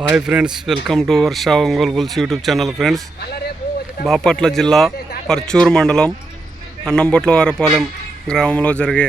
Hi friends welcome to Varsha Ongole bulls YouTube channel friends. Bapatla జిల్లా పర్చూరు మండలం అన్నంబొట్లవారపాలెం గ్రామంలో జరిగే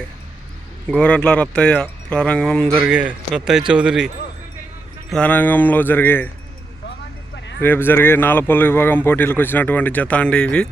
గోరంట్ల రత్తయ్య ప్రారంభం జరిగే రత్తయ్య చౌదరి ప్రారంభంలో జరిగే రేపు జరిగే నాలపల్లి విభాగం పోటీలకు వచ్చినటువంటి జత అండి ఇవి.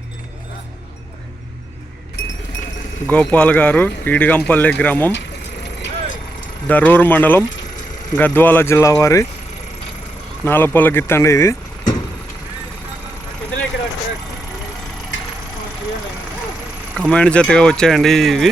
గోపాల్ గారు ఈడిగంపల్లి గ్రామం దరూర్ మండలం గద్వాల జిల్లా వారి నాలపల్ల గిత్త అండి ఇది. కమాండ్ జతగా వచ్చాయండి ఇవి.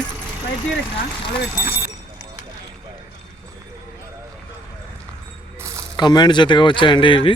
కమాండ్ జతగా వచ్చాయండి ఇవి.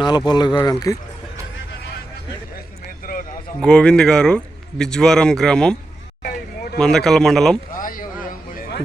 నాలపల్ల విభాగానికి. గోవింద్ గారు బిజ్వారం గ్రామం మందకల్ మండలం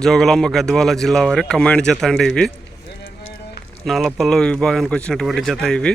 జోగులాంబ గద్వాల జిల్లా వారి కమాండ్ జత అండి ఇవి. నాలపల్ల విభాగానికి వచ్చినటువంటి జత ఇవి.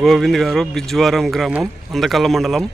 గోవింద్ గారు బిజ్వారం గ్రామం అందకల్ల మండలం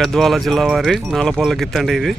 గద్వాల జిల్లా వారి నాలపల్ల గిత్తండి ఇది